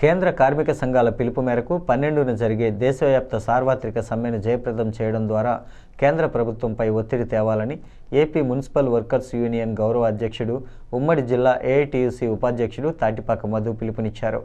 కేంద్ర కార్మిక సంఘాల పిలుపు మేరకు పన్నెండున జరిగే దేశవ్యాప్త సార్వత్రిక సమ్మెను జయప్రదం చేయడం ద్వారా కేంద్ర ప్రభుత్వంపై ఒత్తిడి తేవాలని ఏపీ మున్సిపల్ వర్కర్స్ యూనియన్ గౌరవ అధ్యక్షుడు ఉమ్మడి జిల్లా ఏఐటియుసి ఉపాధ్యక్షుడు తాటిపాక మధు పిలుపునిచ్చారు.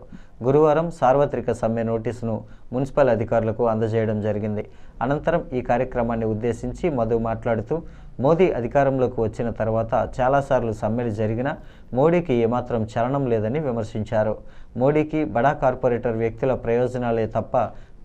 గురువారం సార్వత్రిక సమ్మె నోటీసును మున్సిపల్ అధికారులకు అందజేయడం జరిగింది. అనంతరం ఈ కార్యక్రమాన్ని ఉద్దేశించి మధు మాట్లాడుతూ మోదీ అధికారంలోకి వచ్చిన తర్వాత చాలాసార్లు సమ్మెలు జరిగినా మోడీకి ఏమాత్రం చలనం లేదని విమర్శించారు. మోడీకి బడా కార్పొరేటర్ వ్యక్తుల ప్రయోజనాలే తప్ప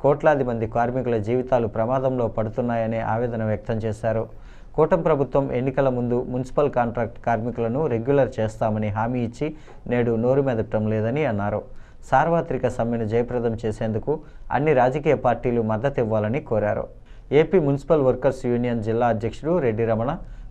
కోట్లాది మంది కార్మికుల జీవితాలు ప్రమాదంలో పడుతున్నాయనే ఆవేదన వ్యక్తం చేశారు. కూటమి ప్రభుత్వం ఎన్నికల ముందు మున్సిపల్ కాంట్రాక్ట్ కార్మికులను రెగ్యులర్ చేస్తామని హామీ ఇచ్చి నేడు నోరు మెదపటం లేదని అన్నారు. సార్వత్రిక సమ్మెను జయప్రదం చేసేందుకు అన్ని రాజకీయ పార్టీలు మద్దతు ఇవ్వాలని కోరారు. ఏపీ మున్సిపల్ వర్కర్స్ యూనియన్ జిల్లా అధ్యక్షుడు రెడ్డి రమణ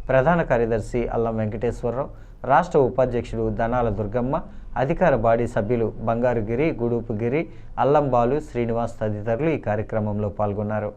ప్రధాన కార్యదర్శి అల్లం వెంకటేశ్వరరావు రాష్ట్ర ఉపాధ్యక్షుడు దనాల దుర్గమ్మ అధికార బాడీ సభ్యులు బంగారుగిరి గుడుపుగిరి అల్లం బాలు శ్రీనివాస్ తదితరులు ఈ కార్యక్రమంలో పాల్గొన్నారు.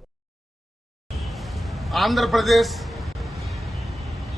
ఆంధ్రప్రదేశ్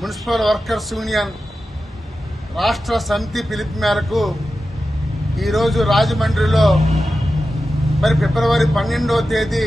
మున్సిపల్ వర్కర్స్ యూనియన్ రాష్ట్ర సమితి పిలుపు మేరకు ఈరోజు రాజమండ్రిలో మరి ఫిబ్రవరి పన్నెండవ తేదీ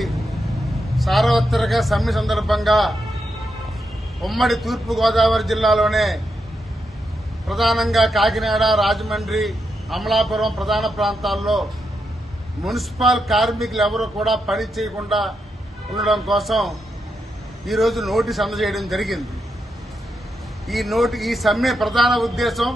సార్వత్రిక సమ్మె సందర్భంగా ఉమ్మడి తూర్పు గోదావరి జిల్లాలోనే ప్రధానంగా కాకినాడ రాజమండ్రి అమలాపురం ప్రధాన ప్రాంతాల్లో మున్సిపల్ కార్మికులు ఎవరు కూడా పని చేయకుండా ఉండడం కోసం ఈరోజు నోటీస్ అందజేయడం జరిగింది. ఈ నోటి ఈ సమ్మె ప్రధాన ఉద్దేశం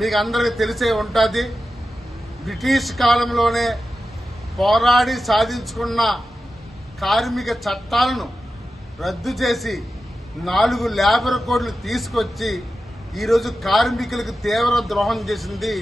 మీకు అందరికీ తెలిసే ఉంటుంది. బ్రిటిష్ కాలంలోనే పోరాడి సాధించుకున్న కార్మిక చట్టాలను రద్దు చేసి నాలుగు లేబర్ కోడ్లు తీసుకొచ్చి ఈరోజు కార్మికులకు తీవ్ర ద్రోహం చేసింది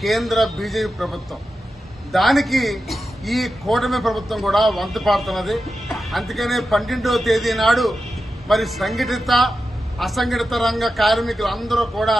కేంద్ర బీజేపీ ప్రభుత్వం. దానికి ఈ కూటమి ప్రభుత్వం కూడా వంత పాడుతున్నది అందుకనే పన్నెండవ తేదీ నాడు మరి సంఘటిత అసంఘటిత రంగ కార్మికులు అందరూ కూడా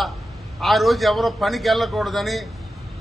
ఆ రోజు ఎవరో పనికి వెళ్ళకూడదని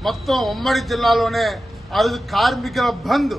మొత్తం ఉమ్మడి జిల్లాలోనే ఆ రోజు కార్మికుల బంద్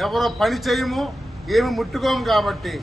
ఎవరో పని చేయము ఏమి ముట్టుకోము కాబట్టి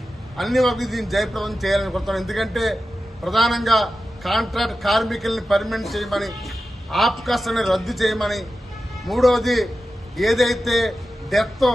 అన్ని వరకు దీన్ని జయప్రదం చేయాలని చేయాలనుకుంటున్నాం ఎందుకంటే ప్రధానంగా కాంట్రాక్ట్ కార్మికుల్ని పర్మనెంట్ చేయమని ఆప్కాస్ట్ని రద్దు చేయమని మూడవది ఏదైతే డెత్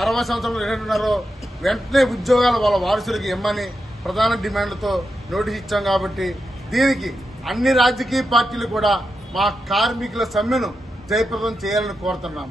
అరవై సంవత్సరాలు రెండున్నారో వెంటనే ఉద్యోగాలు వాళ్ళ వారసులకు ఇమ్మని ప్రధాన డిమాండ్లతో నోటీస్ ఇచ్చాం కాబట్టి దీనికి అన్ని రాజకీయ పార్టీలు కూడా మా కార్మికుల సమ్మెను జయప్రదం చేయాలని కోరుతున్నాం.